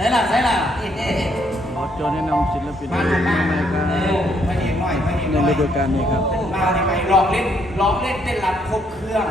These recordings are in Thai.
ส่ล่ะใส่ล่ะบอสโจแนะนำศิลปินมาใหดูมาม่ครับเออพระเอกหน่อยพระเอกหในน่อยฤดูกาลนี้ครับ มาในไปลองเล่นลองเล่นเต้นรำครบเครื่อง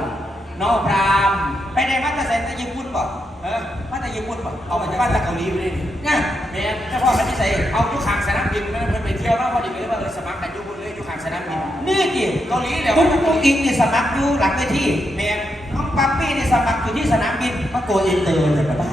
นอกพรามไปในมาตราเซนต์ญี่ปุ่นบ่เออมาตราญี่ปุ่นบ่เอามาจากบ้านจากเกาหลีไปเลยเนี่ยแม่เจ้าพ่อมันที่ใส่เอายุคขางสนามบินเพื่อนไปเที่ยวแล้วพอดีไปเลยว่าเออสมัครกันยุคบุญเลยยุคขางสนามบินนี่จิเกาหลีเดี๋ยวคุณกุ้งอิงนี่สมัครอยู่หลังเวทีแม่น้องปั๊ปปี้นี่สมัครอยู่ที่สนามบินมาโกอินเตอร์เลยแบบว่า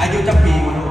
อายุจะปีมาดู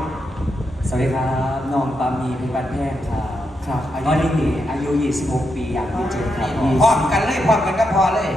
สวัสดีครับน้องปามีเป็นบ้านแพงครับครับตอนนี้อายุ 26 ปีอย่างที่เจ็ดครับพร้อมกันเลยพร้อมกันก็พอเลย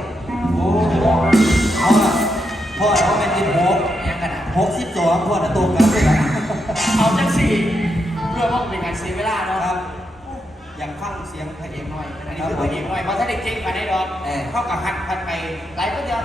โอ้เอาล่ะพ่อเขาเป็นดินหกยังกันอะหกสิบตัวพ่อน่ะตัวกันเลยนะเอาจังสี่ เพื่อว่าเป็นการเสียเวลาเนาะครับ อยากฟังเสียงพระเอกหน่อย อันนี้คือพระเอกหน่อยเพราะถ้าได้เก่งกันได้ดอกเออเข้ากับฮัดพันไปหลายคนเดียว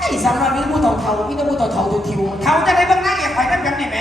ไอ้สามวันนี้มูเถาๆพี่ต้องมูเถาๆทิวๆเขาจะได้บ้างนั่งเอกไผ่นั่นแบบนี้ไหม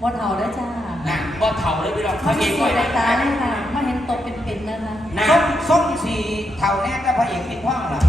หมดเถาได้จ้าน่ะบ่เถ่าเลยพี่ดอกพเขาระเอพิกหสูน่อจยน์ในตาเลยค่ะมาเห็นตกเป็นๆนะคะนะส้มส้มสีเท่าแน่แต่พระเอกปิดห้องล่ะ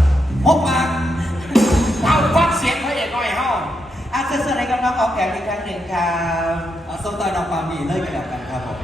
พบมาเอาฟังเสียงพระเอกหน่อยเฮาอาเซอร์อะไรกับน้องออกแบบอีกครั้งหนึ่งครับเอาส้มตอยน้องปามีเลิกกันแล้วกันครับผม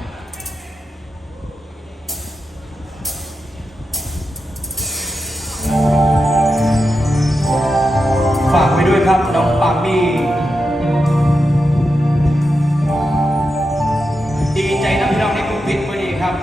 ดีใจนะพี่น้องในกลุ่มปิดวันนี้ครับ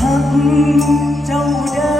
หักเจ้าเดิ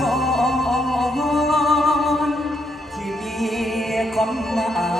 คนที่มีความหมาย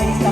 ำ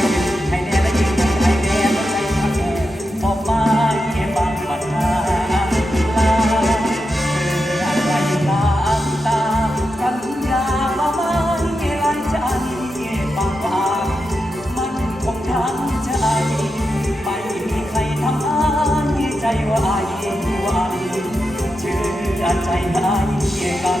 อใจให้กัน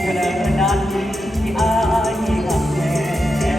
เธอนั้นที่อายรักแท้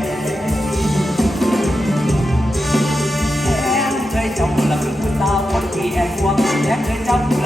แถมเคยเจ้าละคือตาคนที่แอบหวงแถมเคยจ้า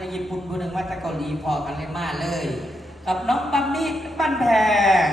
จากญี่ปุ่นผู้หนึ่งมาจากเกาหลีพอกันเลยมาเลย กับน้องปัมมี่บ้านแพง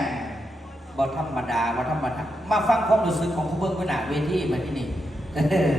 บอธรรมดาบอธรรมดามาฟังความรู้สึกของผู้เบิ่งผู้หนาเวทีมาที่นี่เออ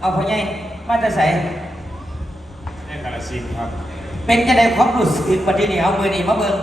เอาพ่อใหญ่มาจะใส่แน่กาลสินธุ์ครับ เป็นจะได้ความรู้สึกมาที่นี่เอามือนี่มาเบิ่ง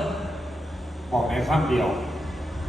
บอกในคำเดียว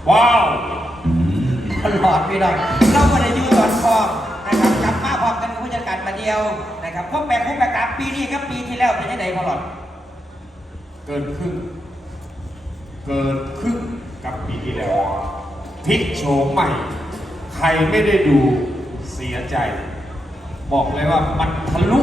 ว้าวตลอดพี่น้องเราไม่ได้อยู่ตอนพร้อมนะครับกลับมาพร้อมกันกับผู้จัดการมาเดียว นะครับพวกแบกพวกแบกกราบปีนี้กับปีที่แล้วเป็นยังไงพอหลอดเกินครึ่ง เกินครึ่งกับปีที่แล้วพลิกโฉมใหม่ ใครไม่ได้ดูเสียใจ บอกเลยว่ามันทะลุ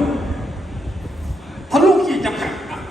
ทะลุขีดจำกัดอะ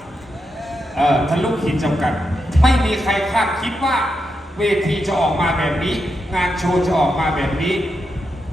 เออทะลุขีดจำกัด ไม่มีใครคาดคิดว่า เวทีจะออกมาแบบนี้ งานโชว์จะออกมาแบบนี้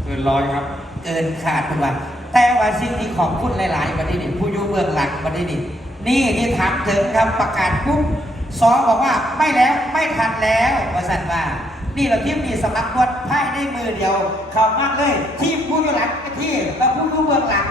เกินร้อยครับ เกินขาดเป็นว่า แต่ว่าสิ่งที่ขอบคุณหลายๆประเด็นนี่ผู้อยู่เบื้องหลังประเด็นนี่นี่ที่ถามถึงครับประกาศปุ๊บสอบอกว่าไม่แล้วไม่ทันแล้วประสันว่านี่เราทีมมีสมัครบวชภายในมือเดียว เข้ามาเลยทีมผู้อยู่หลังที่และผู้อยู่เบื้องหลัง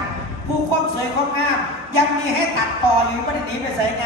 ผู้ความสวยความงาม ยังมีให้ตัดต่ออยู่ประเด็นนี้ไปใส่ไง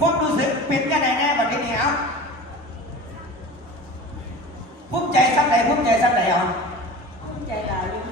ความรู้สึกเป็นยังไงแน่ประเด็นนี้เอาภูมิใจสักไหนภูมิใจสักไหนเอาภูมิใจหลายอยู่ค่ะ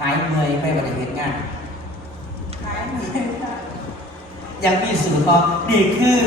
หายเมื่อยไม่บริเหตุงานหายเหนื่อยค่ะยังมีสื่อต่อนี่คือ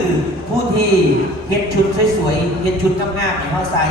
ผู้ที่เฮ็ดชุดสวยๆเฮ็ดชุดงามๆในเฮาใส่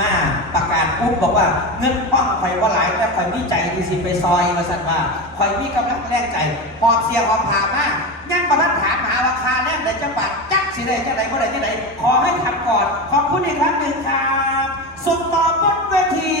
มาประกาศปุ๊บบอกว่าเงินป้องข่อยว่าหลายแต่ข่อยมีใจที่สิไปซอยมาสั่นว่าข่อยมีกำลังแรงใจหอบเสียงหอบผามากยังประทัดถามหาว่าคาแรงไหนจะบาดจักสิได้จังไหนบ่ได้จังไหนขอให้ทำก่อน ขอบคุณอีกครั้งหนึ่งครับสุดต่อบนเวที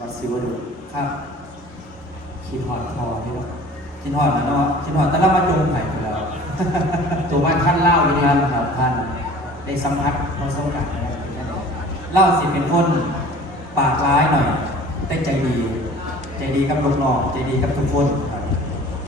วัดสิวดุลครับคิดหอดพอที่ว่าชินหอนนะเนาะชินหอดแต่ละมาจงไผ่ไปแล้วตัวบ้านท่านเล่าวิญญาณครับท่านได้สัมผัสประสบการณ์นเล่าสิเป็นคนปากร้ายหน่อยแต่ใจดี ใจดีกับลูกน้องใจดีกับทุกคน